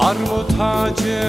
Armut ağacı,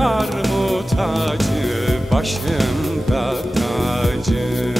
armut ağacı Başımda tacı.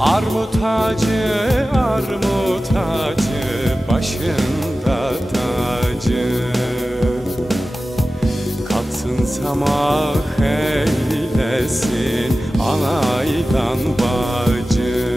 Armut ağacı, armut ağacı Başımda tacı. Katsın samah eylesin Anaydan bacı.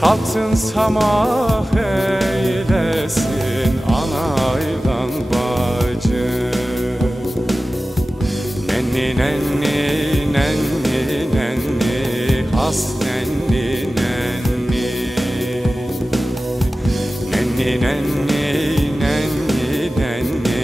Katsın samah eylesin Anaydan bacı. Nenni nenni nenni nenni Has nenni nenni. Nenni nenni nenni nenni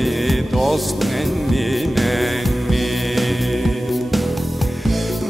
Dost nenni nenni.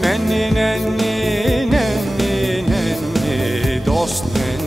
Nenni nenni nenni nenni Dost nenni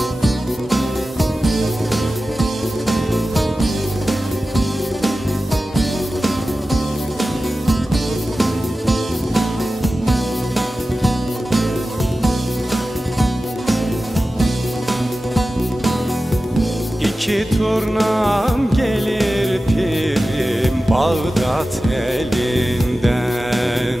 İki turnam gelir pirim Bağdat elinden.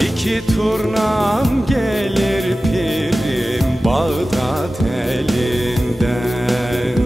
İki turnam gelir pirim Bağdat elinden.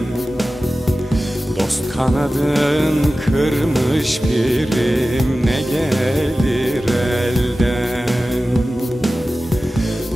Dost kanadın kırmış pirim Ne gelir elden?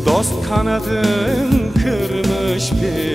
Dost kanadın kırmış birim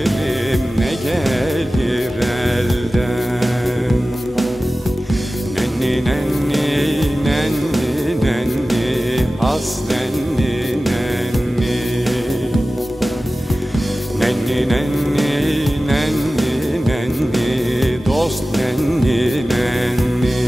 Nenni nenni nenni nenni dost nenni nenni.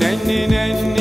Nenni nenni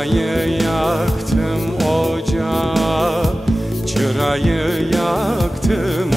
Çırayı yaktım ocağa Çırayı yaktım